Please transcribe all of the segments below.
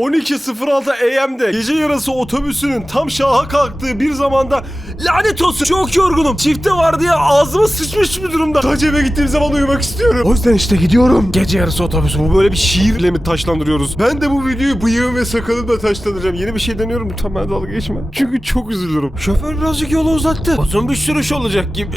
12.06 AM'de gece yarısı otobüsünün tam şaha kalktığı bir zamanda lanet olsun çok yorgunum. Çifte var diye ağzıma sıçmış bir durumda. Sadece eve gittiğim zaman uyumak istiyorum. O yüzden işte gidiyorum. Gece yarısı otobüsü bu böyle bir şiirle mi taşlandırıyoruz? Ben de bu videoyu bıyığım ve sakalımla taşlandıracağım. Yeni bir şey deniyorum lütfen ben dalga geçme. Çünkü çok üzülürüm. Şoför birazcık yolu uzattı. Uzun bir sürüş olacak gibi.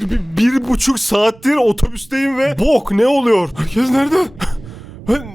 bir, bir- bir buçuk saattir otobüsteyim ve bok ne oluyor? Herkes nerede?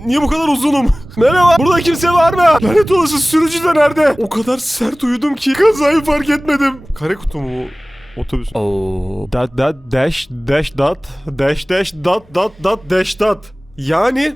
Niye bu kadar uzunum? Merhaba. Burada kimse var mı? Lanet olası sürücü de nerede? O kadar sert uyudum ki kazayı fark etmedim. Kare kutu mu bu? Otobüs. Oo. Dat dat dash dash dat dash dash dat dat dat dash dat. Yani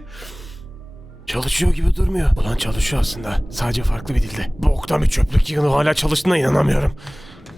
Çalışıyor gibi durmuyor. Ulan çalışıyor aslında. Sadece farklı bir dilde. Boktan bir çöplük yığını hala çalıştığına inanamıyorum.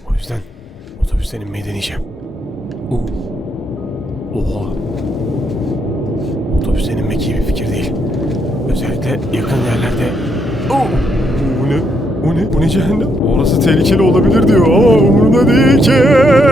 O yüzden otobüsten inmeyi deneyeceğim. Oo. Oha. Otobüsten inmek iyi bir fikir değil. Özellikle yakın yerlerde. Oo. Bu ne? O ne? Bu ne cehennem? Orası tehlikeli olabilir diyor ama umurunda değil ki.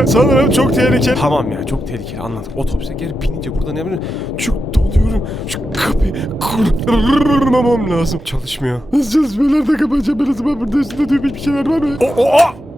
Sanırım çok tehlikeli. Tamam ya çok tehlikeli anladık. Otobüse geri binince burada ne bileyim çok donuyorum. Şu kapıyı kırmamam lazım. Çalışmıyor. Nasıl çalışmıyor? Nerede kapatacağım ben o zaman burada üstünde bir şeyler var mı? O, o, o!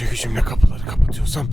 Gücümle kapıları kapatıyorsam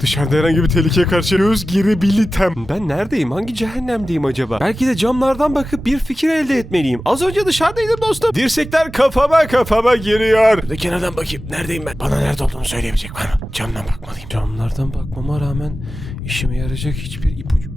dışarıda herhangi bir tehlikeye karşı göz girebilitem. Ben neredeyim? Hangi cehennemdeyim acaba? Belki de camlardan bakıp bir fikir elde etmeliyim. Az önce dışarıdaydım dostum. Dirsekler kafama kafama giriyor. Bir de kenardan bakayım. Neredeyim ben? Bana nerede olduğumu söyleyebilecek var? Camdan bakmalıyım. Camlardan bakmama rağmen işime yarayacak hiçbir ipucu...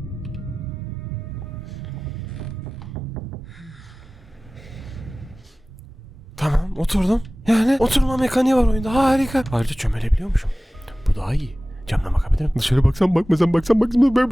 Tamam oturdum. Yani oturma mekaniği var oyunda harika. Ayrıca çömelebiliyormuşum. Bu daha iyi. Camdan bakabilirim. Dışarı baksam bakmasam baksam baksam ben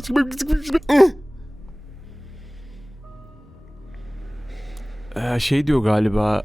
ee, şey diyor galiba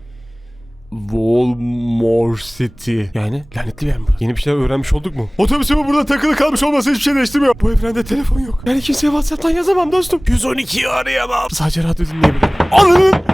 Walmore City. Yani lanetli bir yer mi burası? Yeni bir şeyler öğrenmiş olduk mu? Otobüsümün burada takılı kalmış olması hiçbir şey değiştirmiyor. Bu evrende telefon yok. Yani kimseye WhatsApp'tan yazamam dostum. 112'yi arayamam. Sadece radyo dinleyebilirim. Ananın!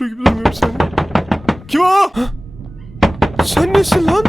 Çalışıyor gibi durmuyor bir saniye. Kim o? Sen nesin lan?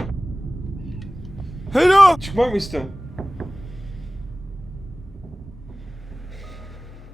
Hello. Çıkmak mı istiyorsun?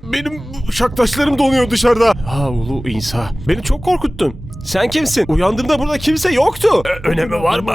Benim şaktaşlarım donuyor dışarıda. Ha ulu İsa. Beni çok korkuttun. Sen kimsin? Uyandığımda burada kimse yoktu. önemi var mı?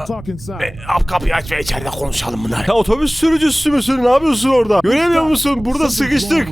Ab kapıyı aç ve içeride konuşalım bunlar. Ya otobüs sürücüsü müsün? Ne yapıyorsun orada? Göremiyor musun? Burada sıkıştık.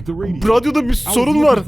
Radyoda bir sorun var.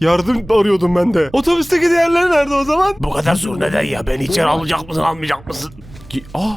Yardım arıyordum ben de. Otobüsteki diğerleri nerede o zaman? Bu kadar zor neden ya? Beni içeri alacak mısın almayacak mısın? Gi- Aa.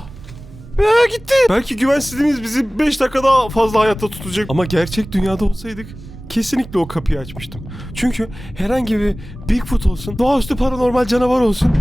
Ee, gitti. Belki güvensizliğimiz bizi 5 dakika daha fazla hayatta tutacak. Ama gerçek dünyada olsaydık kesinlikle o kapıyı açmıştım. Çünkü herhangi bir Bigfoot olsun, doğaüstü paranormal canavar olsun.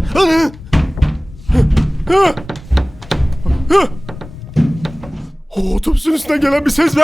Otobüsün üstünden gelen bir ses be!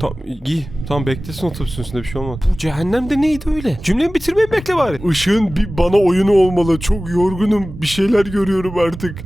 Tamam giy. Tamam beklesin otobüsün üstünde bir şey olmaz. Bu cehennemde neydi öyle? Cümlemi bitirmeyi bekle bari. Işığın bir bana oyunu olmalı. Çok yorgunum. Bir şeyler görüyorum artık.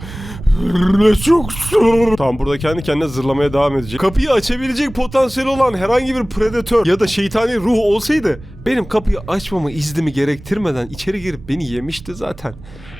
Çok zor. Tamam burada kendi kendine zırlamaya devam edecek. Kapıyı açabilecek potansiyeli olan herhangi bir predatör ya da şeytani ruh olsaydı benim kapıyı açmamı iznimi gerektirmeden içeri girip beni yemişti zaten.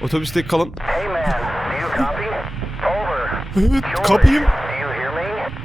Otobüste. Hey man? Over. Evet kapıyım...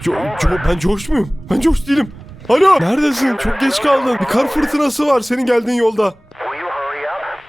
Jo Jo ben George muyum? Ben George değilim. Alo. Neredesin? Çok geç kaldın. Bir kar fırtınası var senin geldiğin yolda.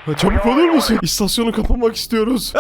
Ha, çabuk olur musun? İstasyonu kapamak istiyoruz.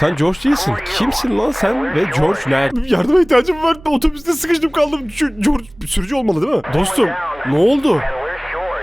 Sen George değilsin. Kimsin lan sen ve George nerede? Yardıma ihtiyacım var. Otobüste sıkıştım kaldım. Şu George sürücü olmalı değil mi? Dostum ne oldu?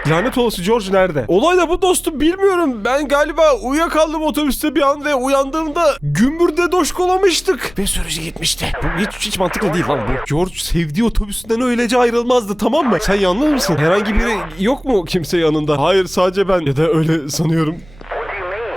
Lanet olası George nerede? Olay da bu dostum bilmiyorum. Ben galiba uyuyakaldım otobüste bir an ve uyandığımda gümbürde doşkolamıştık. Ve sürücü gitmişti. Bu hiç, hiç mantıklı değil lan bu. George sevdiği otobüsünden öylece ayrılmazdı tamam mı? Sen yalnız mısın? Herhangi biri yok mu kimse yanında? Hayır sadece ben. Ya da öyle sanıyorum.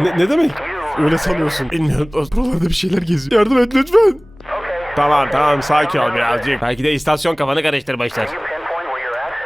Ne, ne demek? Öyle sanıyorsun. Bilmiyorum. Buralarda bir şeyler geziyor. Yardım et lütfen. Tamam tamam sakin ol birazcık. Belki de istasyon kafanı karıştırmıştır.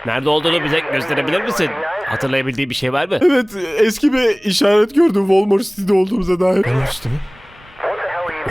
Nerede olduğunu bize gösterebilir misin? Hatırlayabildiği bir şey var mı? Evet eski bir işaret gördüm Walmart City'de olduğumuza dair. Walmart City mi?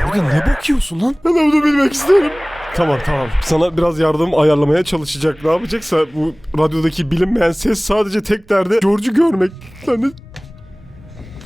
Orada ne bakıyorsun lan? Ben bunu bilmek istiyorum. Tamam tamam. Sana biraz yardım ayarlamaya çalışacak. Ne yapacaksa bu radyodaki bilinmeyen ses sadece tek derdi George'u görmek. Lan ne...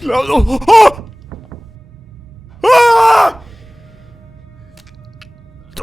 Lan... Ah! Ah!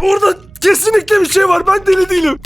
Orada kesinlikle bir şey var. Ben deli değilim.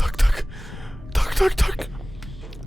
Tak tak.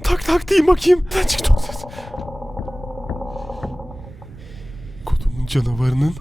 tak tak. Diyeyim bakayım. Lan çıktı o ses. Kodumun canavarının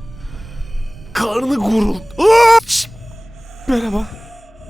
karnı gurul. Şşt! Merhaba.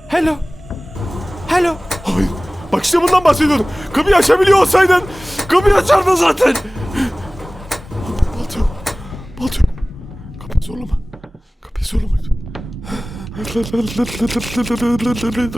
Hello. Hello. Hayır. Bak işte bundan bahsediyordum. Kapıyı açabiliyor olsaydın. Kapıyı açardın zaten.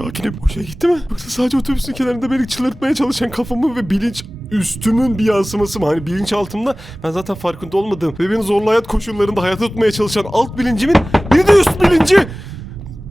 Hakinim hoşuna gitti mi? Yoksa sadece otobüsün kenarında beni çıldırtmaya çalışan kafamı ve bilinç üstümün bir yansıması mı? Hani bilinçaltımda ben zaten farkında olmadığım ve beni zorlu hayat koşullarında hayata tutmaya çalışan alt bilincimin bir de üst bilinci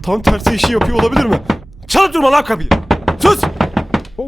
tam tersi işi yapıyor olabilir mi? Çalıp durma lan kapıyı! Sus!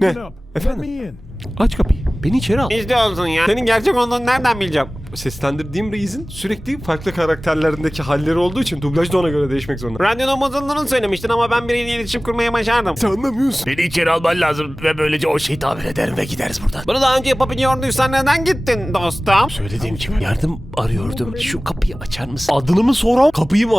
Ne? Efendim? Aç kapıyı. Beni içeri al. İzliyorsun ya. Senin gerçek olduğunu nereden bileceğim? Seslendirdiğim reis'in sürekli farklı karakterlerindeki halleri olduğu için dublaj da ona göre değişmek zorunda. Radyonun bozulduğunu söylemiştin ama ben biriyle iletişim kurmayı başardım. Sen anlamıyorsun. Beni içeri alman lazım ve böylece o şeyi tamir ederim ve gideriz buradan. Bunu daha önce yapabiliyorduysan neden gittin dostum? Söylediğim gibi yardım arıyordum. Şu kapıyı açar mısın? Adını mı soram? Kapıyı mı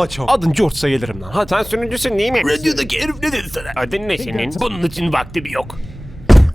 açam? Adın George'sa gelirim lan. Hadi. Sen sürücüsün değil mi? Radyodaki herif ne dedi sana? Adın ne senin? Bunun için vaktim yok.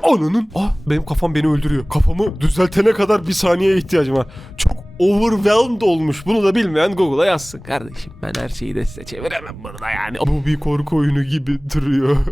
Ananın. Ah benim kafam beni öldürüyor. Kafamı düzeltene kadar bir saniyeye ihtiyacım var. Çok overwhelmed olmuş. Bunu da bilmeyen Google'a yazsın. Kardeşim ben her şeyi de size çeviremem burada yani. Bu bir korku oyunu gibi duruyor.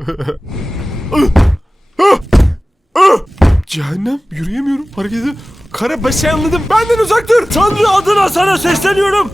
Cehennem yürüyemiyorum hareket edemiyorum. Karabaşı anladım benden uzak dur. Tanrı adına sana sesleniyorum.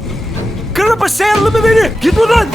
Karabaşı anladı beni. Git buradan.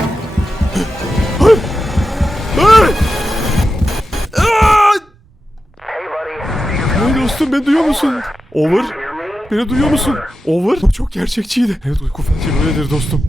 Dostum beni duyuyor musun? Over. Beni duyuyor musun? Over. Bu çok gerçekçiydi. Evet uyku felci böyledir dostum.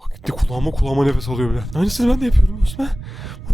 Bak gitti kulağıma kulağıma nefes alıyor bile. Aynısını ben de yapıyorum dostum. ha.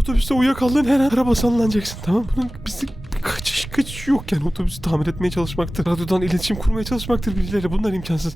Otobüste uyuyakaldığın her an araba sallanacaksın tamam? Bunun bizde bir kaçış kaçış yok yani otobüsü tamir etmeye çalışmaktır. Radyodan iletişim kurmaya çalışmaktır birileriyle bunlar imkansız.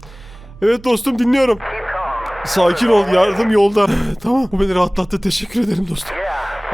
Evet dostum dinliyorum. Sakin ol yardım yolda. tamam bu beni rahatlattı teşekkür ederim dostum.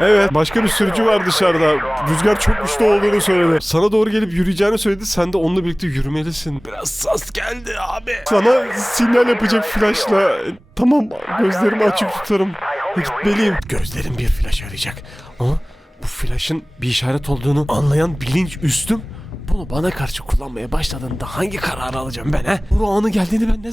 Evet başka bir sürücü var dışarıda. Rüzgar çok güçlü olduğunu söyledi. Sana doğru gelip yürüyeceğini söyledi. Sen de onunla birlikte yürümelisin. Biraz sas geldi abi. Sana sinyal yapacak flashla. Tamam gözlerimi açık tutarım. Gitmeliyim. Gözlerim bir flash arayacak. Ama bu flashın bir işaret olduğunu anlayan bilinç üstüm bunu bana karşı kullanmaya başladığında hangi kararı alacağım ben he? Bu anı geldiğini ben ne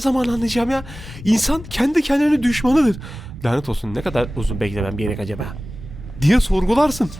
zaman anlayacağım ya? İnsan kendi kendine düşmanıdır. Lanet olsun ne kadar uzun beklemem gerek acaba? Diye sorgularsın.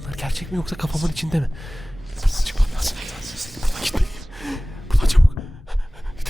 Bunlar gerçek mi yoksa kafamın içinde mi? Buradan çıkmam lazım. Buradan gitmeliyim. Buradan çabuk.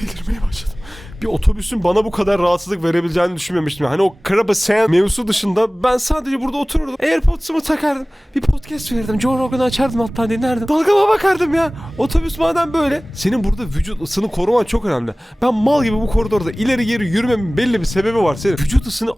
Delirmeye başladım. Bir otobüsün bana bu kadar rahatsızlık verebileceğini düşünmemiştim. Hani o Karabasan mevzusu dışında ben sadece burada otururdum. Airpods'umu takardım. Bir podcast verirdim. Joe Rogan'ı açardım alttan dinlerdim. Dalgama bakardım ya. Otobüs madem böyle. Senin burada vücut ısını koruman çok önemli. Ben mal gibi bu koridorda ileri geri yürümemin belli bir sebebi var. Senin vücut ısını...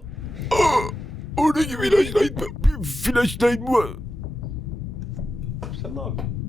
Oradaki flashlight mı? Bir flashlight mı? Sen ne yapıyorsun?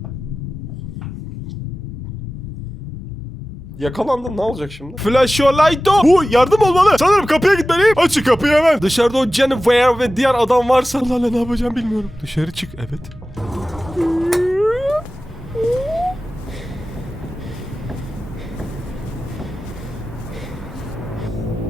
Yakalandın ne olacak şimdi? Flash your light. Bu yardım olmalı. Sanırım kapıya gitmeliyim. Açın kapıyı hemen. Dışarıda o Jennifer ve diğer adam varsa. Allah ne yapacağım bilmiyorum. Dışarı çık evet.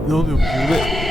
Ne oluyor? Yürüme...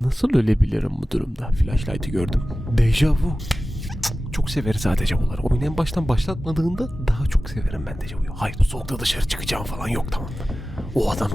Nasıl ölebilirim bu durumda? Flashlight'ı gördüm. Deja vu. Cık, Çok severiz ha dejavuları. Oyunu en baştan başlatmadığında daha çok severim ben dejavuyu. Hayır soğukta dışarı çıkacağım falan yok tamam mı? O adam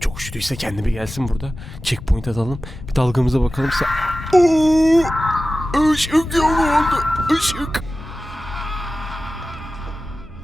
çok üşüdüyse kendime gelsin burada. Checkpoint atalım. Bir dalgamıza bakalım. Sa- Oo! Işık yok oldu. Işık.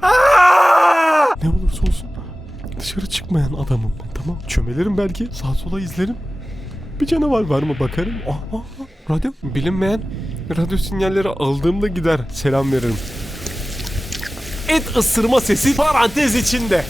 Aa! Ne olursa olsun dışarı çıkmayan adamım ben tamam. Çömelirim belki. Sağa sola izlerim. Bir canavar var mı bakarım. Aha, radyo. Bilinmeyen radyo sinyalleri aldığımda gider. Selam veririm. Et ısırma sesi parantez içinde.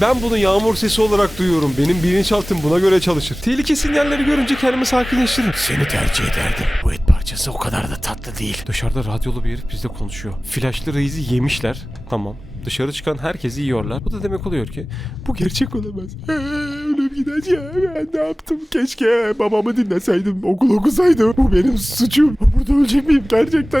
Ben bunu yağmur sesi olarak duyuyorum. Benim bilinçaltım buna göre çalışır. Tehlike sinyalleri görünce kendimi sakinleştiririm. Seni tercih ederdim. Bu et parçası o kadar da tatlı değil. Dışarıda radyolu bir herif bizle konuşuyor. Flaşlı reisi yemişler. Tamam. Dışarı çıkan herkesi yiyorlar. Bu da demek oluyor ki bu gerçek olamaz. Ölüp gideceğim. Ben ne yaptım? Keşke babamı dinleseydim. Okul okusaydım. Bu benim suçum. Burada ölecek miyim gerçekten?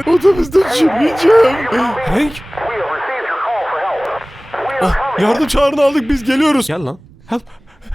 Otobüste düşürmeyeceğim. Hank? Call Yardım çağrını aldık biz geliyoruz. Gel lan. Help.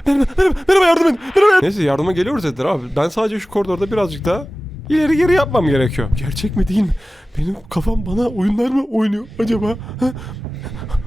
Merhaba, merhaba, merhaba yardım edin. Merhaba. Neyse yardıma geliyoruz dediler abi. Ben sadece şu koridorda birazcık daha ileri geri yapmam gerekiyor. Gerçek mi değil mi? Benim kafam bana oyunlar mı oynuyor acaba? Ha?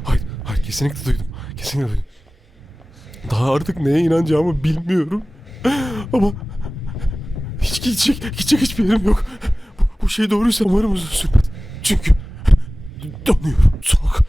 Hayır, hayır kesinlikle duydum. Kesinlikle duydum. Daha artık neye inanacağımı bilmiyorum. Ama hiç gidecek, gidecek hiçbir yerim yok. Bu, şey doğruysa umarım uzun sürmez. Çünkü donuyorum. Soğuk.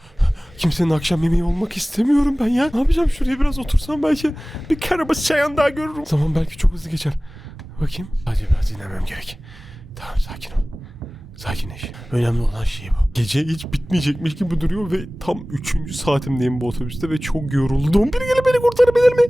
Kimsenin akşam yemeği olmak istemiyorum ben ya. Ne yapacağım şuraya biraz otursam belki bir karabaş çayan daha görürüm. Zaman belki çok hızlı geçer. Bakayım. Hadi biraz dinlemem gerek. Tamam sakin ol. Sakinleş. Önemli olan şey bu. Gece hiç bitmeyecekmiş gibi duruyor ve tam 3. saatimdeyim bu otobüste ve çok yoruldum. Biri gelip beni kurtarabilir mi?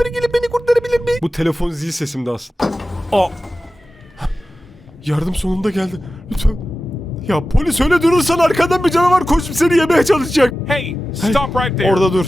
Biri gelip beni kurtarabilir mi? Bu telefon zil sesimde aslında. Aa. Yardım sonunda geldi. Lütfen. Ya polis öyle durursan arkadan bir canavar koşup seni yemeye çalışacak. Hey, stop right there. Orada dur.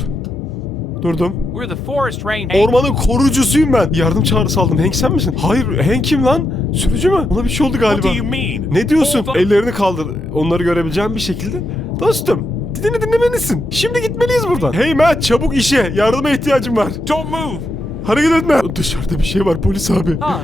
Durdum. We're the Forest Ranger. Ormanın korucusuyum ben. Yardım çağrısı aldım. Hank sen misin? Hayır Hank kim lan? Sürücü mü? Ona bir şey oldu What galiba. do you mean? Ne diyorsun? Ellerini kaldır. Onları görebileceğim bir şekilde. Dostum. Dediğini dinlemelisin. Şimdi gitmeliyiz buradan. Hey Matt çabuk işe. Yardıma ihtiyacım var. Don't move. Hareket etme. Dışarıda bir şey var polis abi. Ah,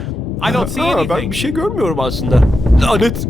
I don't see Ha, anything. ben bir şey görmüyorum aslında. Lanet.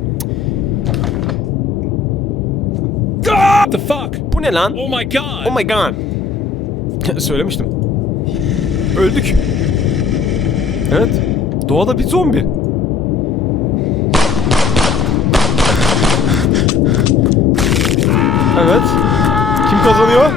What the fuck? Bu ne lan? Oh my god. Oh my god. Söylemiştim. Öldük. Evet. Doğada bir zombi. Evet. Kim kazanıyor?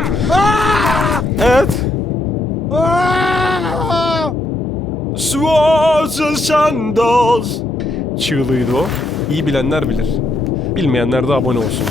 Evet. Swords and sandals. Çığlığıydı o. İyi bilenler bilir. Bilmeyenler de abone olsun.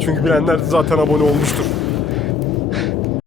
Çünkü bilenler zaten abone olmuştur.